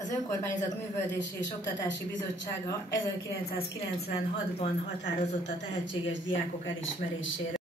Az Önkormányzat Művöldési és Oktatási Bizottsága 1996-ban határozott a tehetséges diákok elismeréséről.